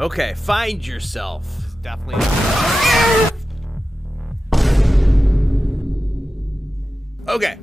Okay, find yourself. Definitely. Okay.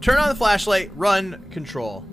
Turn on the flashlight, run, control.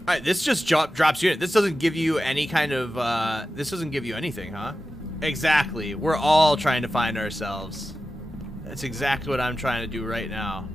Alright, this just drop, drops unit. This doesn't give you any kind of, uh, this doesn't give you anything, huh? Exactly. We're all trying to find ourselves. That's exactly what I'm trying to do right now.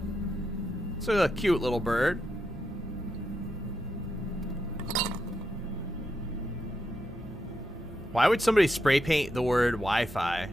So a cute little bird. Why would somebody spray paint the word Wi-Fi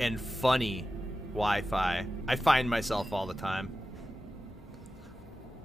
and funny Wi-Fi? I find myself all the time.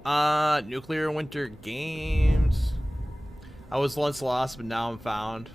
Uh, Nuclear Winter Games. I was once lost, but now I'm found.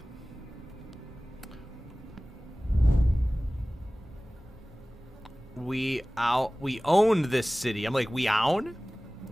We out. We own this city. I'm like, we own.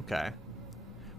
Okay.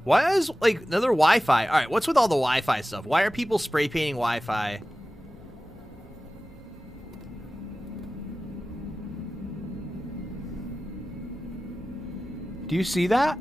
Why is like another Wi-Fi? All right, what's with all the Wi-Fi stuff? Why are people spray painting Wi-Fi? Do you see that?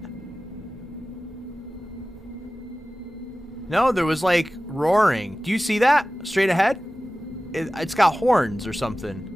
No, there was like roaring. Do you see that? Straight ahead? It, it's got horns or something.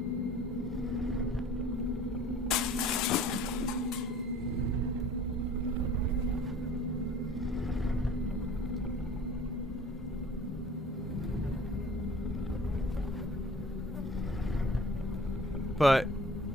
But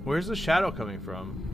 where's the shadow coming from?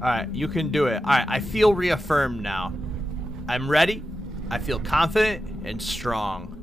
Alright, you can do it. Alright, I feel reaffirmed now. I'm ready. I feel confident and strong.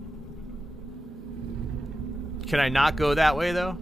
Can I not go that way, though?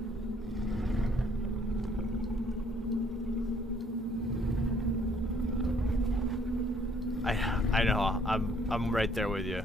I I know. I'm I'm right there with you.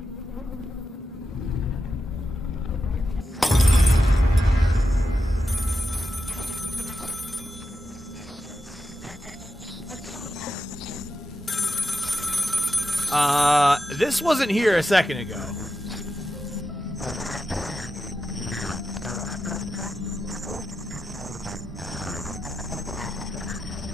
This wasn't here a second ago.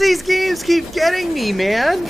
Does these games keep getting me, man?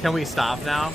Can we stop now?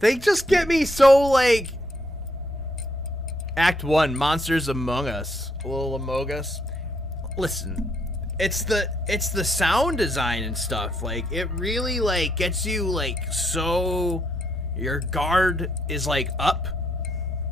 They just get me so like Act 1 Monsters Among Us. A little Among Us. Listen, it's the it's the sound design and stuff. Like it really like gets you like so your guard is like up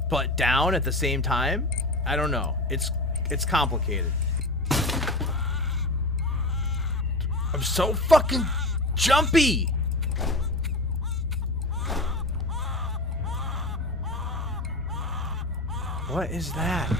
but down at the same time. I don't know. It's it's complicated. I'm so fucking jumpy. What is that?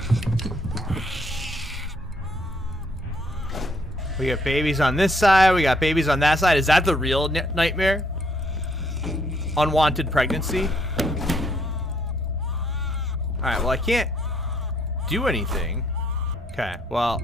We got babies on this side. We got babies on that side. Is that the real n- nightmare? Unwanted pregnancy? Alright, well, I can't do anything. Okay, well.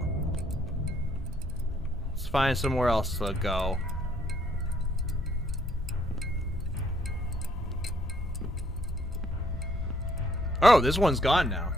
Let's find somewhere else to go. Oh, this one's gone now.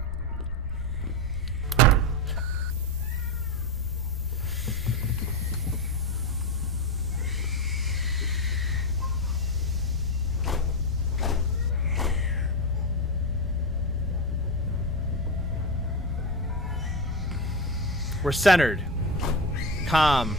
We're centered. Calm.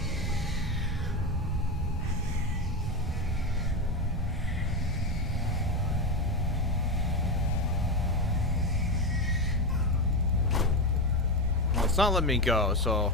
It's not letting me go, so...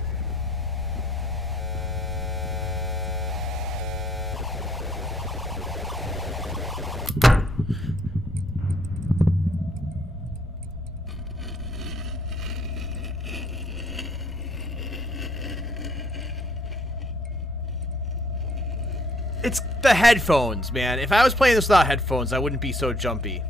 It's the headphones, man. If I was playing this without headphones, I wouldn't be so jumpy.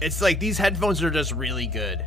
It's like these headphones are just really good.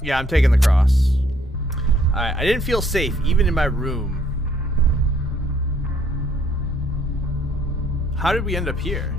Yeah, I'm taking the cross. Alright, I didn't feel safe, even in my room. How did we end up here?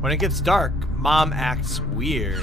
When it gets dark, Mom acts weird.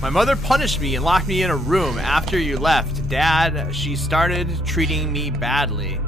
My mother punished me and locked me in a room after you left. Dad, she started treating me badly.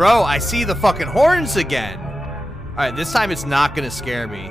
Bro, I see the fucking horns again. Alright, this time it's not gonna scare me.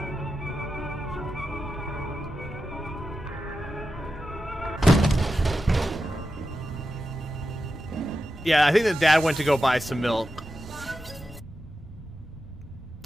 Yeah, I think that dad went to go buy some milk.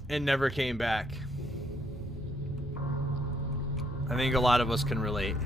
And never came back. I think a lot of us can relate.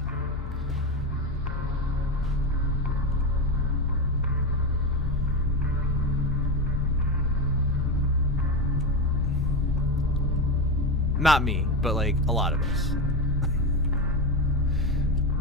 Not me, but like a lot of us.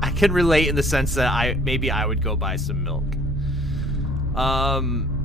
I can relate in the sense that I maybe I would go buy some milk. Um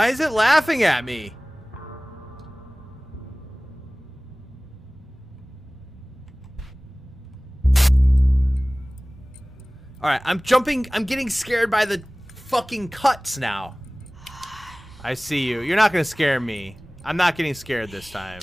Why is it laughing at me? Alright, I'm jumping, I'm getting scared by the fucking cuts now. I see you. You're not gonna scare me. I'm not getting scared this time.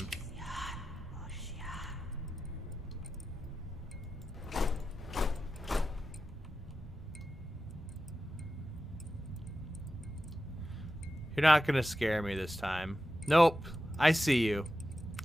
You're not gonna scare me this time. Nope. I see you.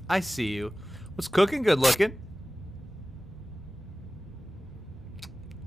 I see you. What's cooking? Good looking.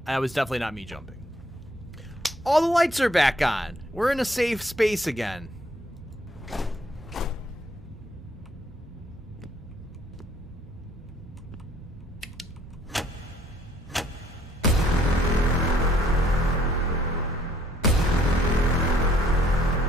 That was definitely not me jumping. All the lights are back on. We're in a safe space again.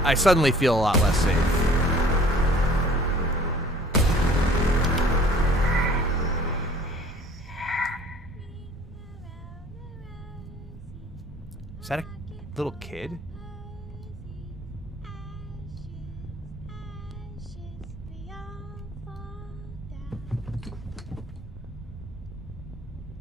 I suddenly feel a lot less safe. Is that a little kid?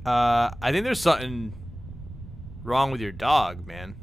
Uh, I think there's something wrong with your dog, man.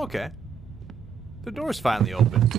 Okay. The door's finally open.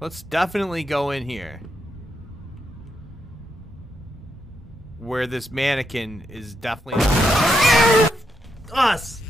Let's definitely go in here. Where this mannequin is definitely us.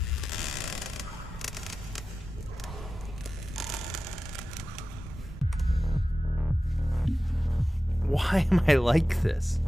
Why am I like this?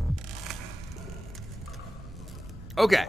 Okay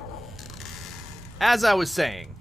as I was saying,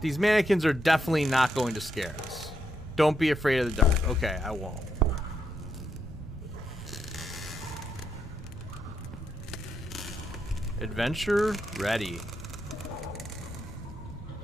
these mannequins are definitely not going to scare us. Don't be afraid of the dark. Okay, I won't. Adventure ready.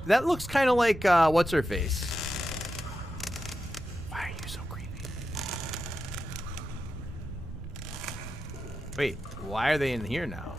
That looks kind of like, uh, what's her face? Why are you so creepy? Wait, why are they in here now?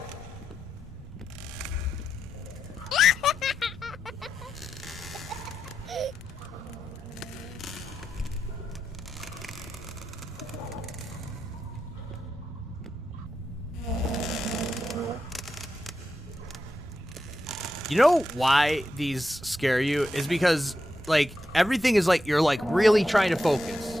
You know why these scare you is because like everything is like you're like really trying to focus.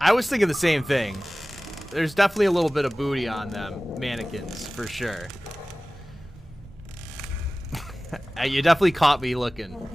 I was thinking the same thing. There's definitely a little bit of booty on them mannequins for sure. Uh, you definitely caught me looking.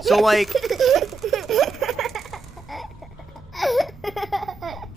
So like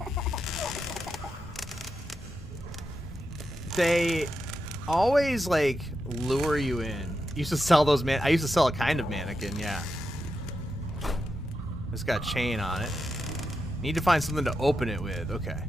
they always like lure you in. used to sell those man. I used to sell a kind of mannequin. Yeah. It's got a chain on it. Need to find something to open it with. Okay.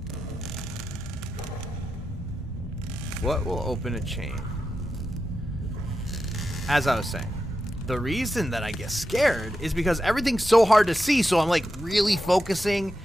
What will open a chain? As I was saying, the reason that I get scared is because everything's so hard to see. So I'm like really focusing.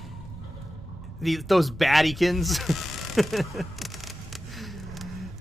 The, those baddykins.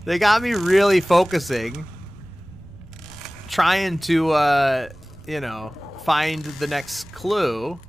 They got me really focusing. Trying to, uh, you know, find the next clue.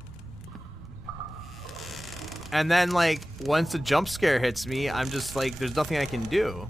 And then, like, once the jump scare hits me, I'm just like, there's nothing I can do.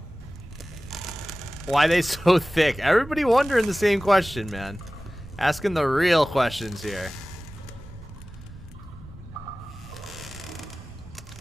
Why they so thick? Everybody wondering the same question, man. Asking the real questions here.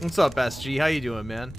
What's up, SG? How you doing, man?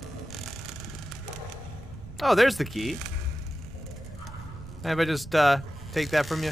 Oh, there's the key. Have I just uh, take that from you?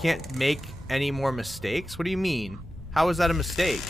Can't make any more mistakes? What do you mean? How is that a mistake?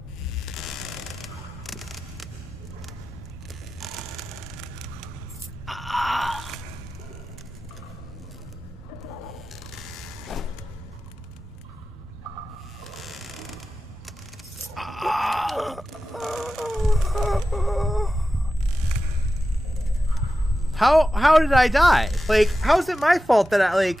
How how did I die? Like, how is it my fault that I like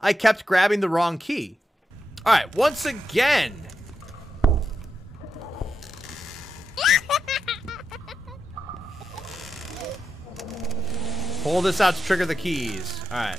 I kept grabbing the wrong key? All right, once again. Pull this out to trigger the keys. All right.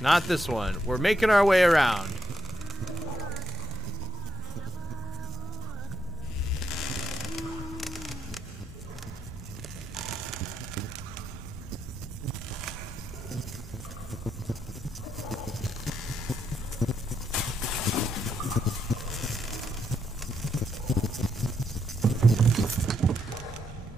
Not this one. We're making our way around.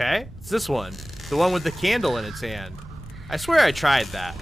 Okay, it's this one. The one with the candle in its hand. I swear I tried that.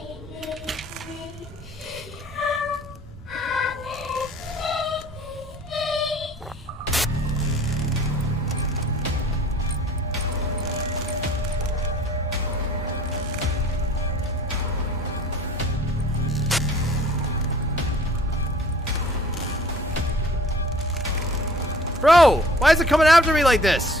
Bro, why is it coming after me like this?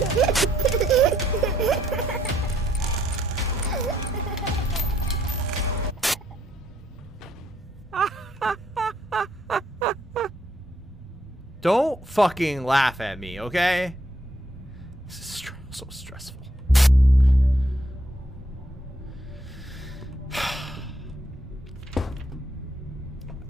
Don't fucking laugh at me, okay?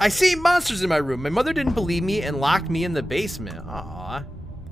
I see monsters in my room. My mother didn't believe me and locked me in the basement. Aw,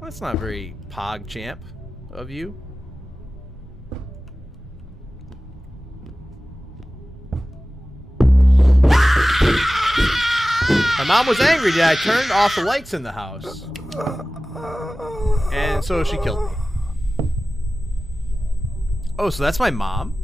that's not very pog champ of you. My mom was angry that I turned off the lights in the house. And so she killed me. Oh, so that's my mom?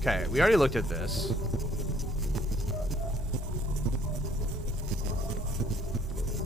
Okay, we already looked at this.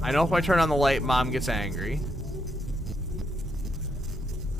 I know if I turn on the light, mom gets angry.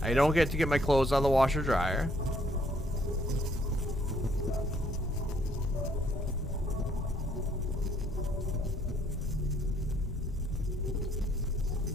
I don't get to get my clothes on the washer dryer.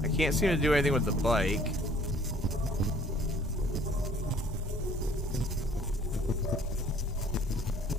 I can't seem to do anything with the bike.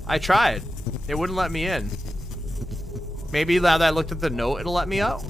I tried. It wouldn't let me in. Maybe now that I looked at the note, it'll let me out.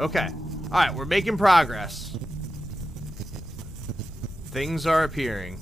Okay. Alright, we're making progress. Things are appearing.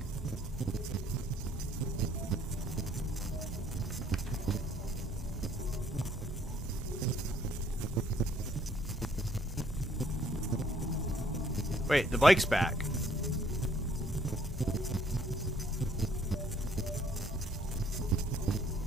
Wait, the bike's back.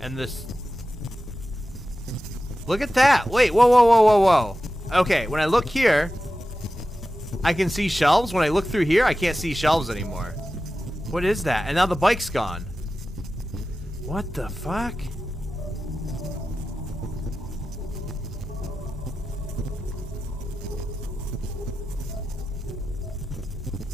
And this... Look at that! Wait, whoa, whoa, whoa, whoa, whoa. Okay, when I look here, I can see shelves. When I look through here, I can't see shelves anymore. What is that? And now the bike's gone. What the fuck?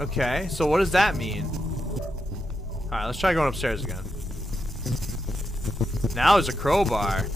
Okay, so what does that mean? Alright, let's try going upstairs again. Now there's a crowbar.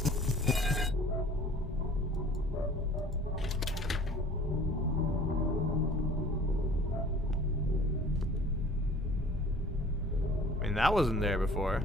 I mean, that wasn't there before.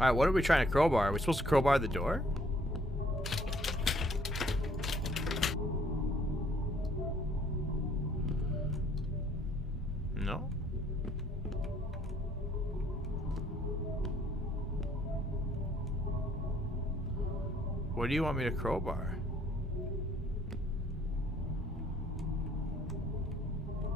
Alright, what are we trying to crowbar? Are we supposed to crowbar the door? No. What do you want me to crowbar?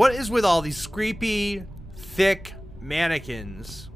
What is with all these creepy, thick mannequins?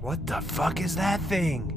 What the fuck is that thing?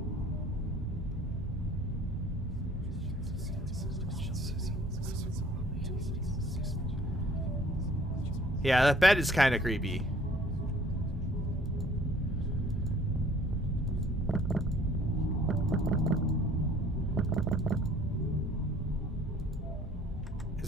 Yeah, that bed is kind of creepy.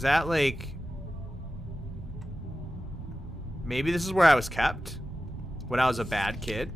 That like... Maybe this is where I was kept? When I was a bad kid?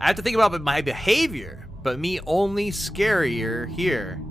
I have to think about my behavior, but me only scarier here.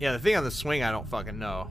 Yeah, the thing on the swing I don't fucking know.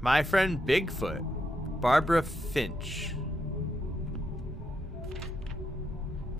My friend Bigfoot. Barbara Finch.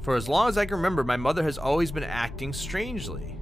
For as long as I can remember, my mother has always been acting strangely.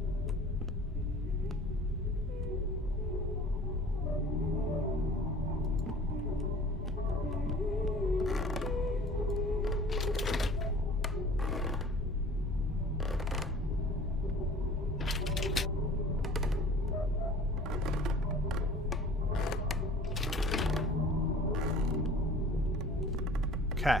Okay.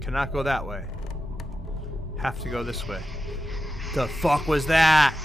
Cannot go that way. Have to go this way. The fuck was that?